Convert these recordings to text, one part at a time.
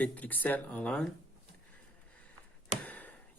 Elektriksel alan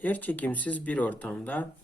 yerçekimsiz bir ortamda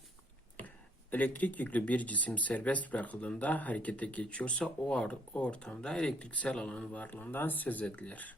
elektrik yüklü bir cisim serbest bırakıldığında harekete geçiyorsa o, o ortamda elektriksel alan varlığından söz edilir.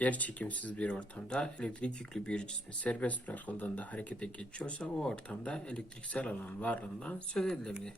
Yerçekimsiz bir ortamda elektrik yüklü bir cismi serbest bırakıldığında harekete geçiyorsa o ortamda elektriksel alan varlığından söz edilebilir.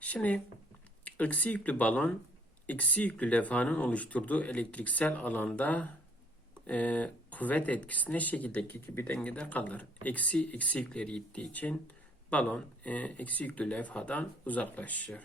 Şimdi eksi yüklü balon eksi yüklü levhanın oluşturduğu elektriksel alanda e, kuvvet etkisine şekildeki gibi dengede kalır. Eksi eksi yükleri gittiği için balon e, eksi yüklü levhadan uzaklaşır.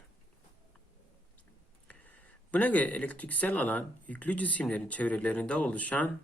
Buna göre elektriksel alan yüklü cisimlerin çevrelerinde oluşan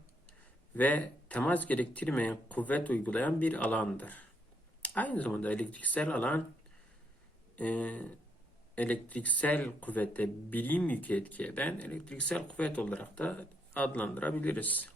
ve temas gerektirmeyen kuvvet uygulayan bir alandır. Aynı zamanda elektriksel alan e, elektriksel kuvvete birim yükü etki eden elektriksel kuvvet olarak da adlandırabiliriz.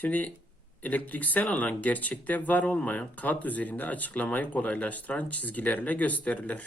Şimdi elektriksel alan gerçekte var olmayan kağıt üzerinde açıklamayı kolaylaştıran çizgilerle gösterilir.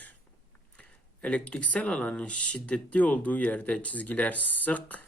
Elektriksel alanın şiddetli olduğu yerde çizgiler sık,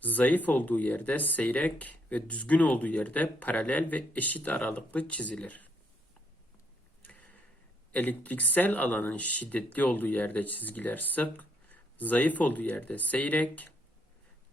zayıf olduğu yerde seyrek ve düzgün olduğu yerde paralel ve eşit aralıklı çizilir. Elektriksel alanın şiddetli olduğu yerde çizgiler sık, zayıf olduğu yerde seyrek,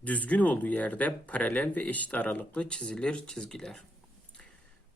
düzgün olduğu yerde paralel ve eşit aralıklı çizilir çizgiler.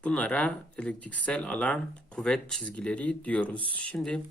Bunlara elektriksel alan kuvvet çizgileri diyoruz. Şimdi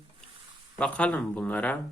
bakalım bunlara.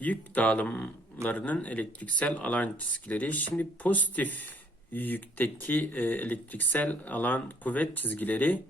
Yük dağılımlarının elektriksel alan çizgileri. Şimdi pozitif yükteki e, elektriksel alan kuvvet çizgileri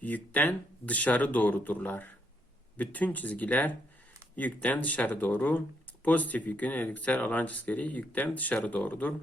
yükten dışarı doğrudurlar. Bütün çizgiler yükten dışarı doğru. Pozitif yükün elektriksel alan çizgileri yükten dışarı doğrudur.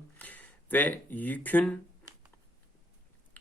Ve yükün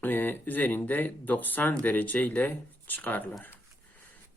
e, üzerinde 90 derece ile çıkarlar.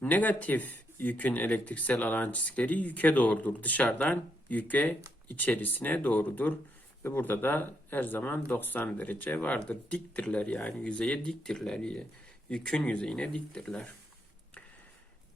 Negatif yükün elektriksel alan çizgileri yüke doğrudur. Dışarıdan yüke içerisine doğrudur. Ve burada da her zaman 90 derece vardır. Diktirler yani yüzeye diktirler. Yükün yüzeyine diktirler.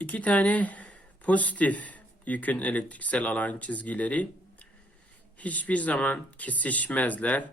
İki tane pozitif yükün elektriksel alan çizgileri hiçbir zaman kesişmezler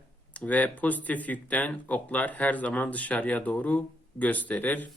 ve pozitif yükten oklar her zaman dışarıya doğru gösterir.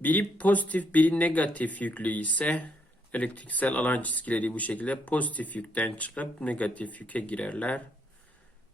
Biri pozitif, biri negatif yüklü ise elektriksel alan çizgileri bu şekilde pozitif yükten çıkıp negatif yüke girerler.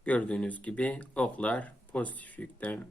Gördüğünüz gibi oklar pozitif yükten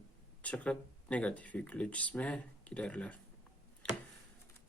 çıkıp negatif yüklü cisme girerler.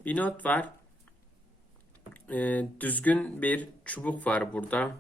Bir not var. Ee, düzgün bir çubuk var burada.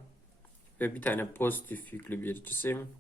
Ve bir tane pozitif yüklü bir cisim.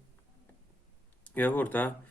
Ve burada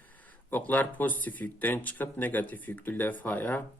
oklar pozitif yükten çıkıp negatif yüklü levhaya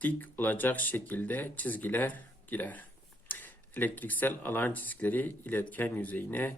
dik olacak şekilde çizgiler girer. Elektriksel alan çizgileri iletken yüzeyine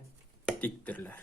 diktirler.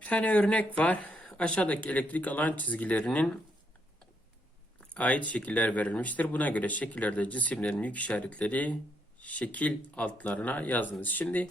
Bir tane örnek var. Aşağıdaki elektrik alan çizgilerinin ait şekiller verilmiştir. Buna göre şekillerde cisimlerin yük işaretleri şekil altlarına yazınız. Şimdi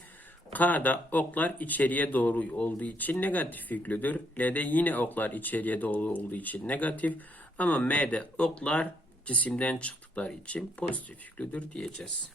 K'da oklar içeriye doğru olduğu için negatif yüklüdür. L'de yine oklar içeriye doğru olduğu için negatif. Ama M'de oklar cisimden çıktıkları için pozitif yüklüdür diyeceğiz.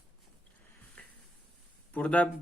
Burada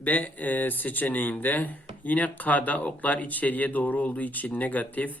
B e, seçeneğinde yine K'da oklar içeriye doğru olduğu için negatif.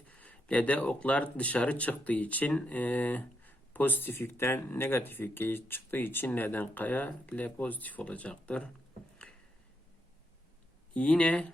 L'de oklar dışarı çıktığı için e, pozitif yükten negatif yüke çıktığı için L'den K'ya L pozitif olacaktır. Yine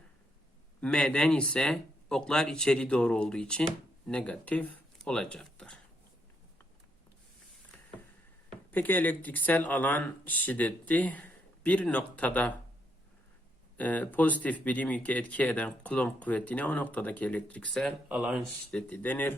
M'den ise oklar içeri doğru olduğu için negatif olacaktır. Peki elektriksel alan şiddeti bir noktada e, pozitif birim yükü etki eden Coulomb kuvvetine o noktadaki elektriksel alan şiddeti denir.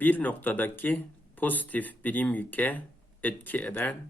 Bir noktadaki pozitif birim yüke etki eden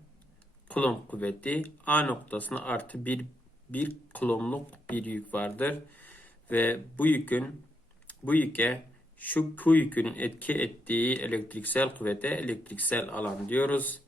Coulomb kuvveti A noktasına artı bir, bir Coulomb'luk bir yük vardır. Ve bu yükün bu yüke şu Q yükünün etki ettiği elektriksel kuvvete elektriksel alan diyoruz.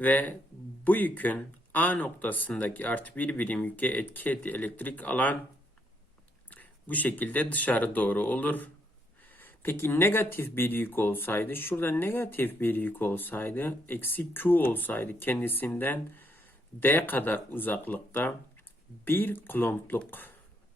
Ve bu yükün A noktasındaki artı bir birim yüke etki ettiği elektrik alan bu şekilde dışarı doğru olur. Peki negatif bir yük olsaydı, şurada negatif bir yük olsaydı, eksi Q olsaydı kendisinden D kadar uzaklıkta bir kulompluk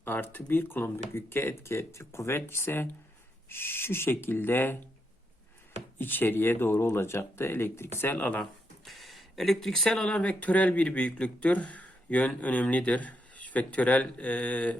artı bir kulompluk yüke etki etti. Kuvvet ise şu şekilde içeriye doğru olacaktı elektriksel alan. Elektriksel alan vektörel bir büyüklüktür. Yön önemlidir. Vektörel e,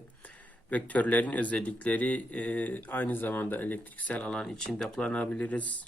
vektörlerin özellikleri e, aynı zamanda elektriksel alan içinde kullanabiliriz.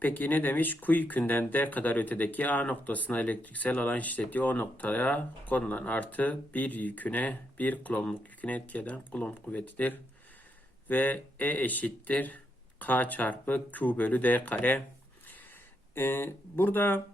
Peki ne demiş? Q yükünden D kadar ötedeki A noktasına elektriksel alan şiddeti o noktaya konulan artı bir yüküne bir kulomluk yüküne etki eden kulom kuvvetidir. Ve E eşittir K çarpı Q bölü D kare. Ee, burada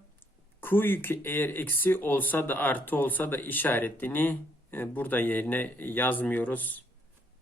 Q yükü eğer eksi olsa da artı olsa da işaretini e, burada yerine yazmıyoruz.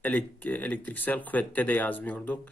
Elek, elektriksel kuvvette de yazmıyorduk.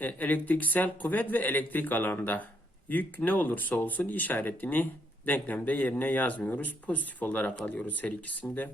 E, elektriksel kuvvet ve elektrik alanda yük ne olursa olsun işaretini denklemde yerine yazmıyoruz. Pozitif olarak alıyoruz her ikisinde.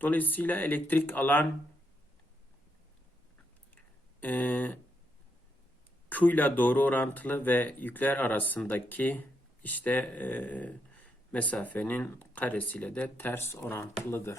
Dolayısıyla elektrik alan e, Q ile doğru orantılı ve yükler arasındaki işte e, mesafenin karesiyle de ters orantılıdır.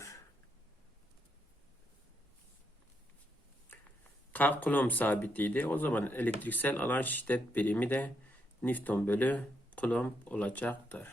K kulom sabitiydi. O zaman elektriksel alan şiddet birimi de Newton bölü kulom olacaktır.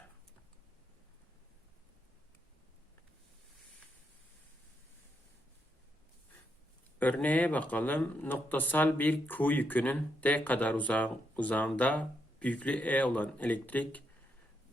Örneğe bakalım. Noktasal bir Q yükünün D kadar uzağı, uzağında büyüklüğü E olan elektrik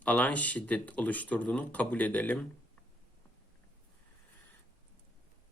alan şiddet oluşturduğunu kabul edelim.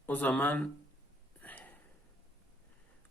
O zaman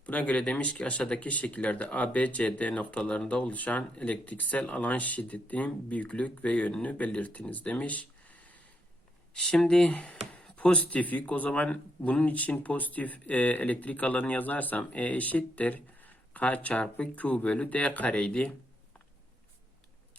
buna göre demiş ki aşağıdaki şekillerde A, B, C, D noktalarında oluşan elektriksel alan şiddetinin büyüklük ve yönünü belirtiniz demiş. Şimdi pozitif yük o zaman bunun için pozitif e, elektrik alanı yazarsam E eşittir K çarpı Q bölü D kareydi.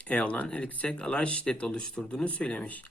E olan elektrik alan şiddet oluşturduğunu söylemiş.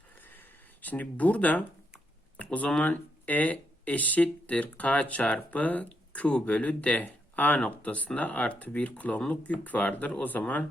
Şimdi burada o zaman E eşittir K çarpı Q bölü D. A noktasında artı bir kulomluk yük vardır. O zaman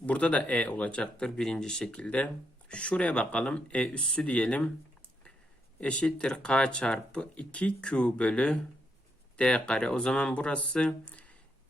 burada da E olacaktır birinci şekilde. Şuraya bakalım. E üssü diyelim. Eşittir K çarpı 2Q bölü D kare. O zaman burası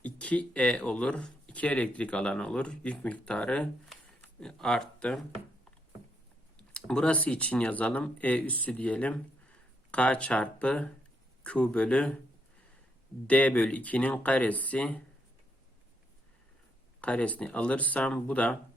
2E olur. 2 elektrik alanı olur. Yük miktarı arttı. Burası için yazalım. E üssü diyelim. K çarpı Q bölü D bölü 2'nin karesi karesini alırsam bu da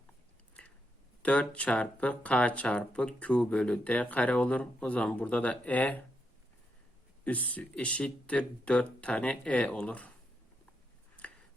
4 çarpı K çarpı Q bölü D kare olur. O zaman burada da E üssü eşittir 4 tane E olur.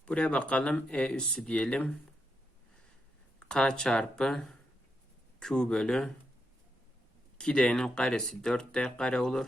Buraya bakalım. E üssü diyelim. K çarpı Q bölü 2D'nin karesi 4D kare olur.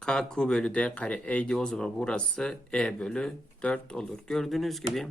K Q bölü D kare E'di o zaman burası E bölü 4 olur. Gördüğünüz gibi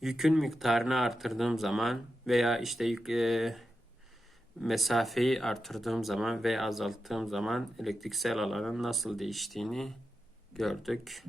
yükün miktarını artırdığım zaman veya işte yük, e, mesafeyi artırdığım zaman ve azalttığım zaman elektriksel alanın nasıl değiştiğini gördük.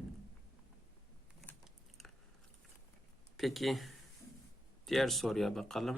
Peki diğer soruya bakalım.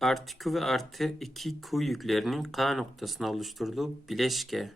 Artı Q ve artı 2 Q yüklerinin K noktasına oluşturduğu bileşke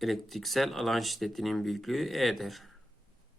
elektriksel alan şiddetinin büyüklüğü E'dir.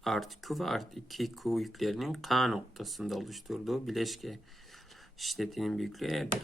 Artı Q ve artı 2 Q yüklerinin K noktasında oluşturduğu bileşke şiddetinin büyüklüğü E'dir.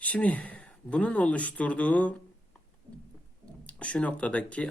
Şimdi bunun oluşturduğu şu noktadaki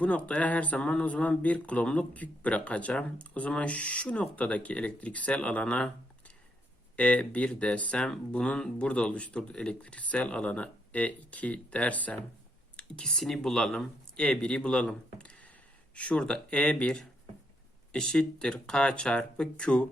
bu noktaya her zaman o zaman bir kulomluk yük bırakacağım. O zaman şu noktadaki elektriksel alana E1 desem bunun burada oluşturduğu elektriksel alana E2 dersem ikisini bulalım. E1'i bulalım. Şurada E1 eşittir K çarpı Q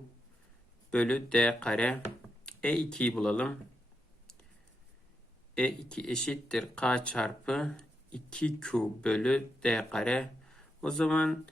bölü D kare. E2'yi bulalım. E2 eşittir K çarpı 2Q bölü D kare. O zaman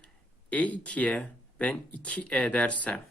E2'ye ben 2E dersem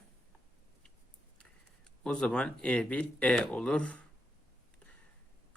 o zaman E1 E olur.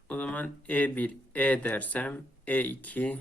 O zaman E1 E dersem E2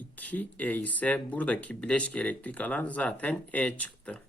2E ise buradaki bileşke elektrik alan zaten E çıktı.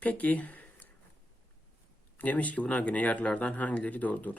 Peki demiş ki buna göre yarılardan hangileri doğrudur?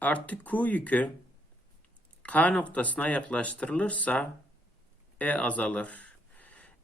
Artı Q yükü K noktasına yaklaştırılırsa E azalır.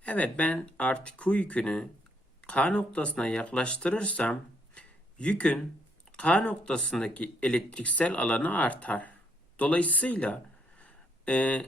Evet ben artı Q yükünü K noktasına yaklaştırırsam yükün K noktasındaki elektriksel alanı artar. Dolayısıyla e,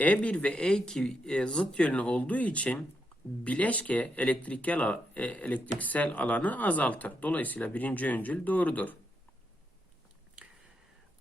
E1 ve E2 e, zıt yönlü olduğu için bileşke elektriksel, e, elektriksel alanı azaltır. Dolayısıyla birinci öncül doğrudur.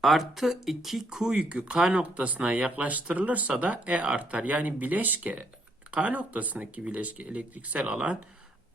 Artı 2 Q yükü K noktasına yaklaştırılırsa da E artar. Yani bileşke K noktasındaki bileşke elektriksel alan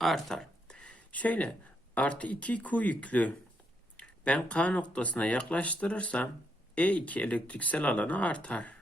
artar. Şöyle artı 2 Q yüklü ben K noktasına yaklaştırırsam E2 elektriksel alanı artar.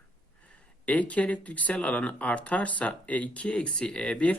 E2 elektriksel alanı artarsa E2 eksi E1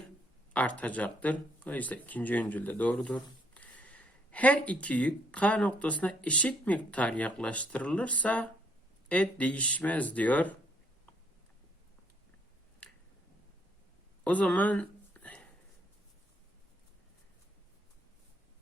artacaktır. Dolayısıyla ikinci öncül doğrudur. Her iki yük K noktasına eşit miktar yaklaştırılırsa E değişmez diyor. O zaman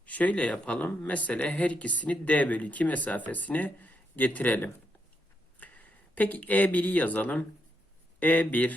şöyle yapalım. Mesela her ikisini D bölü 2 mesafesine getirelim. Peki E1'i yazalım. E1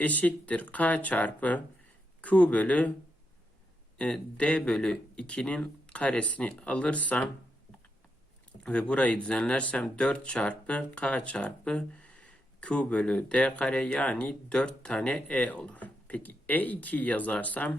eşittir K çarpı Q bölü e, D bölü 2'nin karesini alırsam ve burayı düzenlersem 4 çarpı K çarpı Q bölü D kare yani 4 tane E olur. Peki E2'yi yazarsam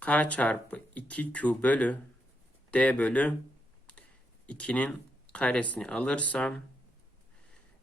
K çarpı 2Q bölü D bölü 2'nin karesini alırsam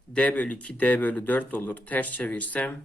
D bölü 2 D bölü 4 olur. Ters çevirsem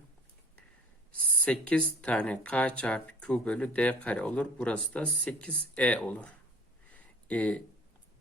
8 tane K çarpı Q bölü D kare olur. Burası da 8E olur. Ee,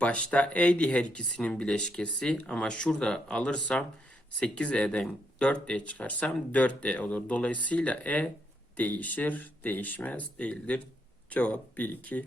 başta E'di her ikisinin bileşkesi ama şurada alırsam 8E'den 4D çıkarsam 4D olur. Dolayısıyla E değişir, değişmez değildir. Cevap 1-2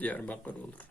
Diyarbakır olur.